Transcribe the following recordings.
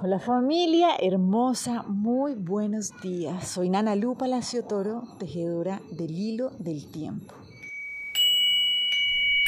Hola familia hermosa, muy buenos días. Soy Nana Lu Palacio Toro, tejedora del hilo del tiempo.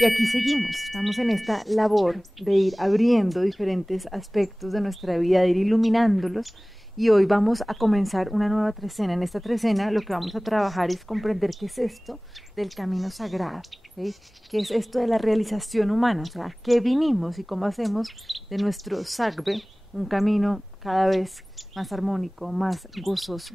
Y aquí seguimos, estamos en esta labor de ir abriendo diferentes aspectos de nuestra vida, de ir iluminándolos. Y hoy vamos a comenzar una nueva trecena. En esta trecena lo que vamos a trabajar es comprender qué es esto del camino sagrado, qué es esto de la realización humana, o sea, qué vinimos y cómo hacemos de nuestro sagbe un camino cada vez más armónico, más gozoso.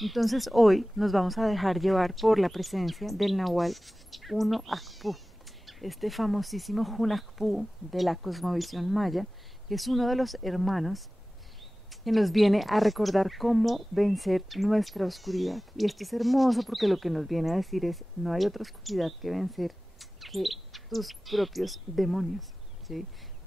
Entonces hoy nos vamos a dejar llevar por la presencia del Nahual Uno Akpu, este famosísimo Hunakpu de la cosmovisión maya, que es uno de los hermanos que nos viene a recordar cómo vencer nuestra oscuridad. Y esto es hermoso porque lo que nos viene a decir es, no hay otra oscuridad que vencer que tus propios demonios. ¿sí?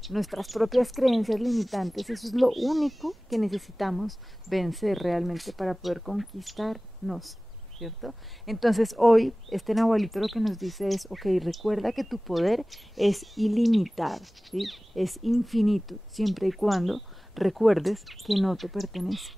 Nuestras propias creencias limitantes, eso es lo único que necesitamos vencer realmente para poder conquistarnos, ¿cierto? Entonces hoy este Nahualito lo que nos dice es, ok, recuerda que tu poder es ilimitado, ¿sí? es infinito, siempre y cuando recuerdes que no te pertenece.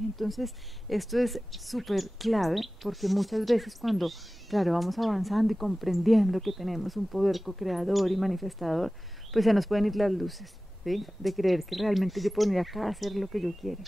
Entonces, esto es súper clave porque muchas veces cuando, claro, vamos avanzando y comprendiendo que tenemos un poder co-creador y manifestador, pues se nos pueden ir las luces, ¿sí? De creer que realmente yo puedo acá a hacer lo que yo quiero.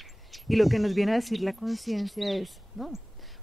Y lo que nos viene a decir la conciencia es, no,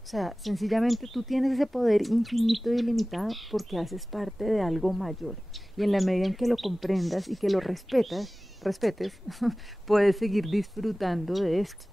o sea, sencillamente tú tienes ese poder infinito y ilimitado porque haces parte de algo mayor. Y en la medida en que lo comprendas y que lo respetas, respetes, puedes seguir disfrutando de esto.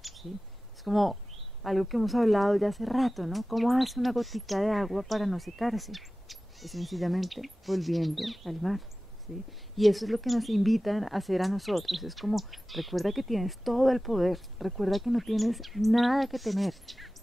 Es como algo que hemos hablado ya hace rato, ¿no? ¿Cómo hace una gotica de agua para no secarse? Es sencillamente volviendo al mar. Y eso es lo que nos invitan a hacer a nosotros. Es como, recuerda que tienes todo el poder, recuerda que no tienes nada que temer,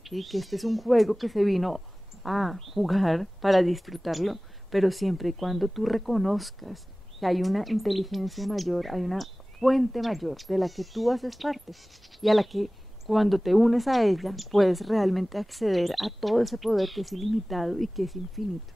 y que este es un juego que se vino a jugar para disfrutarlo, pero siempre y cuando tú reconozcas que hay una inteligencia mayor, hay una fuente mayor de la que tú haces parte y a la que cuando te unes a ella puedes realmente acceder a todo ese poder que es ilimitado y que es infinito.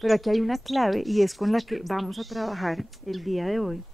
Pero aquí hay una clave y es con la que vamos a trabajar el día de hoy,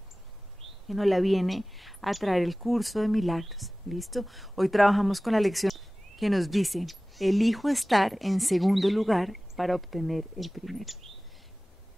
que nos la viene a traer el curso de milagros. ¿Listo? Hoy trabajamos con la lección que nos dice, elijo estar en segundo lugar para obtener el primero.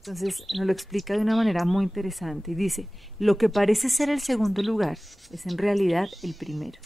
Entonces nos lo explica de una manera muy interesante y dice, lo que parece ser el segundo lugar es en realidad el primero,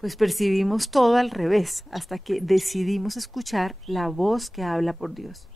pues percibimos todo al revés hasta que decidimos escuchar la voz que habla por Dios.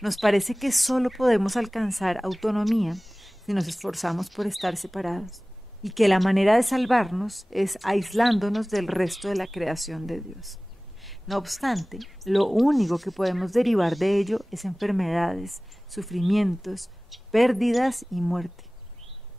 Nos parece que solo podemos alcanzar autonomía si nos esforzamos por estar separados y que la manera de salvarnos es aislándonos del resto de la creación de Dios. No obstante, lo único que podemos derivar de ello es enfermedades, sufrimientos, pérdidas y muerte.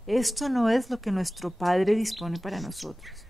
Esto no es lo que nuestro Padre dispone para nosotros,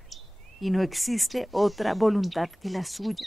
y no existe otra voluntad que la suya.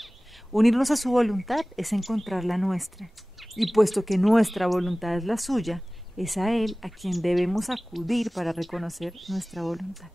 Unirnos a su voluntad es encontrar la nuestra, y puesto que nuestra voluntad es la suya, es a Él a quien debemos acudir para reconocer nuestra voluntad.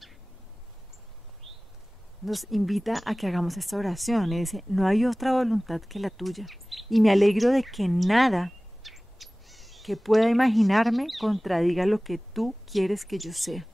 Nos invita a que hagamos esta oración y dice, no hay otra voluntad que la tuya. Y me alegro de que nada que pueda imaginarme contradiga lo que tú quieres que yo sea.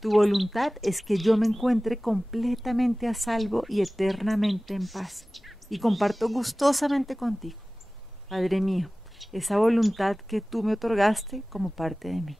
Tu voluntad es que yo me encuentre completamente a salvo y eternamente en paz. Y comparto gustosamente contigo. Padre mío, esa voluntad que tú me otorgaste como parte de mí.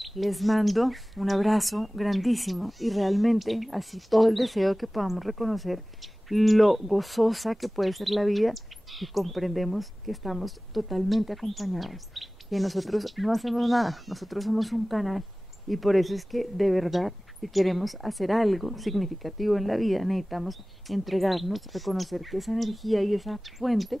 Les mando un abrazo grandísimo y realmente así todo el deseo que podamos reconocer lo gozosa que puede ser la vida y comprendemos que estamos totalmente acompañados, que nosotros no hacemos nada, nosotros somos un canal y por eso es que de verdad si queremos hacer algo significativo en la vida necesitamos entregarnos, reconocer que esa energía y esa fuente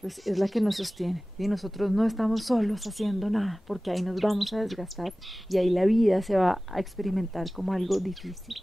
pues es la que nos sostiene. Y nosotros no estamos solos haciendo nada, porque ahí nos vamos a desgastar y ahí la vida se va a experimentar como algo difícil.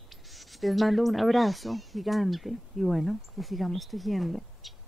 Les mando un abrazo gigante y bueno, que sigamos tejiendo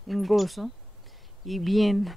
en gozo y bien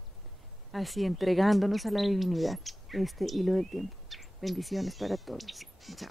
así entregándonos a la divinidad este hilo del tiempo. Bendiciones para todos. Chao.